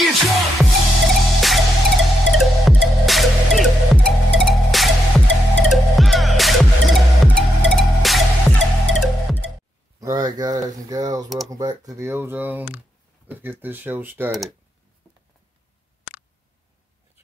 fucking jump. All right, guys and gals, welcome back to the Ozone. Let's get this show started.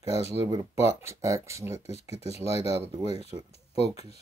Guys, a little bit of box action. Let this get this light out of the way so it focus.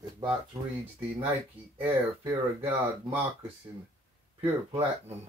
This box reads the Nike Air Fear of God Moccasin Pure Platinum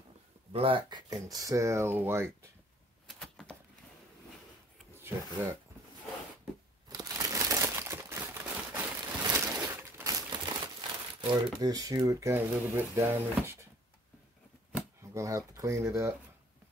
Black and Cell White. Let's check it out. Ordered this shoe, it came a little bit damaged. I'm gonna have to clean it up.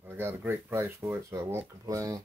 But I got a great price for it, so I won't complain.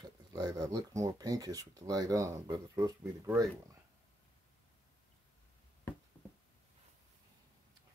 Cut this light out. Looks more pinkish with the light on, but it's supposed to be the gray one.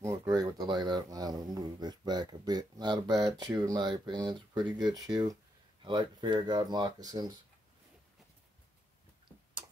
More gray with the light out. I'm gonna move this back a bit. Not a bad shoe in my opinion. It's a pretty good shoe. I like the Fear of God moccasins.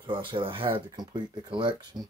So I said I had to complete the collection.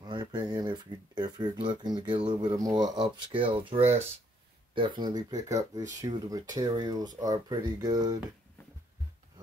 My opinion, if you if you're looking to get a little bit of more upscale dress, definitely pick up this shoe. The materials are pretty good.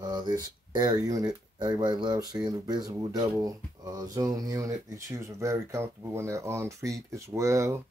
Uh, this air unit, everybody loves seeing the visible double uh, zoom unit. These shoes are very comfortable when they're on feet as well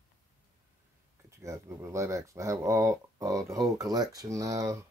Get you guys a little bit of light action. I have all uh, the whole collection now.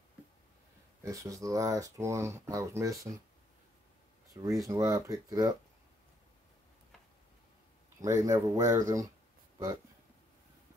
This was the last one I was missing. It's the reason why I picked it up. May never wear them, but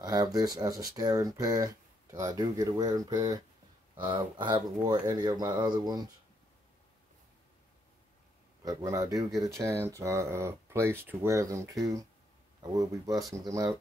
I have this as a staring pair till I do get a wearing pair. Uh, I haven't wore any of my other ones. But when I do get a chance or a place to wear them too, I will be busting them out.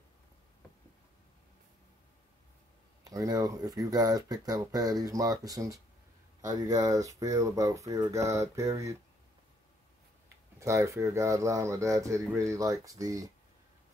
You know, if you guys picked up a pair of these moccasins, how do you guys feel about Fear of God, period? Entire Fear of God line. My dad said he really likes the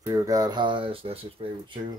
Fear of God highs. That's his favorite shoe.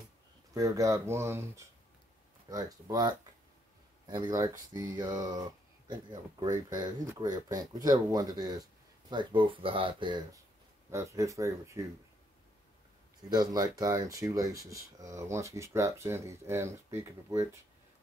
Fear of God ones. He likes the black. And he likes the, uh, I think they have a gray pair. He's Either gray or pink. Whichever one it is. Likes both of the high pairs. That's his favorite shoes. He doesn't like tying shoelaces. Uh, once he straps in, he's and Speaking of which,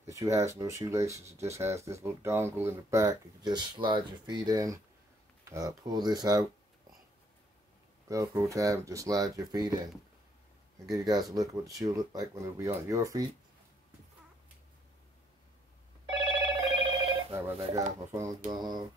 the shoe has no shoelaces. It just has this little dongle in the back. You can just slide your feet in, uh, pull this out, Velcro tab, and just slide your feet in. I'll give you guys a look at what the shoe look like when it'll be on your feet. Sorry about that, guys. My phone's going off.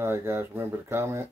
All right, guys, remember to comment,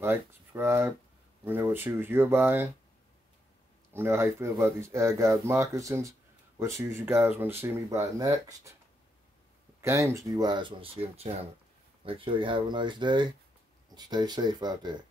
like, subscribe. Let me know what shoes you're buying. Let me know how you feel about these Air Guys moccasins. What shoes you guys want to see me buy next. What games do you guys want to see on the channel. Make sure you have a nice day and stay safe out there.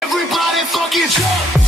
Everybody fucking jump!